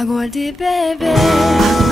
Agora de bebê.